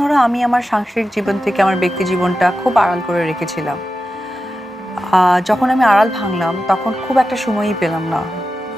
ধরো আমি আমার সাংসারিক জীবন থেকে আমার ব্যক্তি জীবনটা খুব আড়াল করে রেখেছিলাম। যখন আমি আড়াল ভাঙলাম তখন খুব একটা সময়ই পেলাম না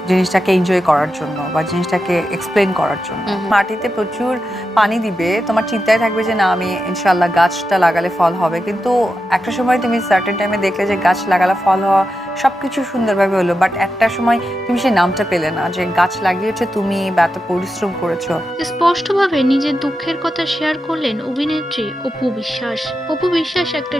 জিনিসটাকে এনজয় করার জন্য বা জিনিসটাকে এক্সপ্লেন করার জন্য। মাটিতে প্রচুর পানি দিবে তোমার চিন্তায় থাকবে যে না আমি ইনশাল্লাহ গাছটা লাগালে ফল হবে। কিন্তু একটা সময় তুমি সার্টেন টাইমে দেখলে যে গাছ লাগালে ফল হওয়া সব কিছু সুন্দরভাবে হলো বাট একটা সময় তুমি সেই নামটা পেলে না যে গাছ লাগিয়েছো তুমি বা এত পরিশ্রম করেছ। স্পষ্টভাবে নিজের দুঃখের কথা শেয়ার করলেন অভিনেত্রী অপু বিশ্বাস। অপু বিশ্বাস একটা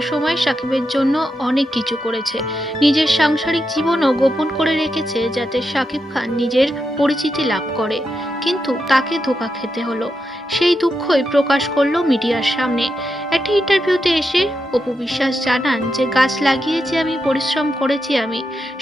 সময় সাকিবের জন্য অনেক কিছু করেছে। নিজের সাংসারিক জীবনও গোপন করে রেখেছে যাতে সাকিব খান নিজের পরিচিতি লাভ করে। কিন্তু তাকে ধোকা খেতে হলো। সেই দুঃখই প্রকাশ করল মিডিয়ার সামনে। একটা ইন্টারভিউতে এসে অপু বিশ্বাস জানান যে, গাছ লাগিয়েছি আমি পরিশ্রম করেছি আমি,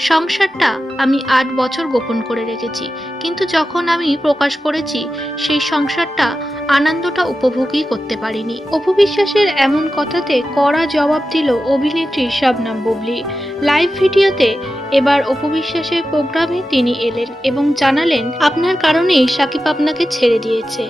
সংসারটা আমি আট বছর গোপন করে রেখেছি। কিন্তু যখন আমি প্রকাশ করেছি, সেই সংসারটা আনন্দটা উপভোগই করতে পারিনি। অপু বিশ্বাসের এমন কথাতে কড়া জবাব দিল অভিনেত্রী শবনাম বুবলি। লাইভ ভিডিওতে এবার অপু বিশ্বাসের প্রোগ্রামে তিনি এলেন এবং জানালেন, আপনার কারণেই সাকিব আপনাকে ছেড়ে দিয়েছে।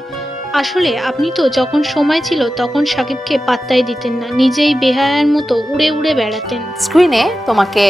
আসলে আপনি তো যখন সময় ছিল তখন সাকিবকে পাত্তাই দিতেন না নিজেই বেহায়ার মতো উড়ে উড়ে বেড়াতেন। স্ক্রিনে তোমাকে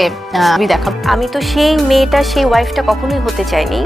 আমি দেখাবো। আমি তো সেই মেয়েটা সেই ওয়াইফটা কখনোই হতে চাইনি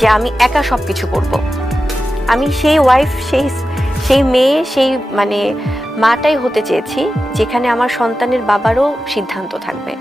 যে আমি একা সব কিছু করব। আমি সেই ওয়াইফ সেই সেই মেয়ে সেই মানে মাটাই হতে চেয়েছি যেখানে আমার সন্তানের বাবারও সিদ্ধান্ত থাকবে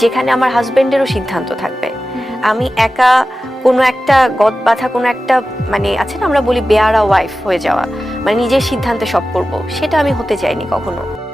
যেখানে আমার হাজবেন্ডেরও সিদ্ধান্ত থাকবে। আমি একা কোনো একটা গদ বাঁধা, কোনো একটা মানে আছে না, আমরা বলি বেয়ারা ওয়াইফ হয়ে যাওয়া মানে নিজের সিদ্ধান্তে সব করব, সেটা আমি হতে চাইনি কখনো।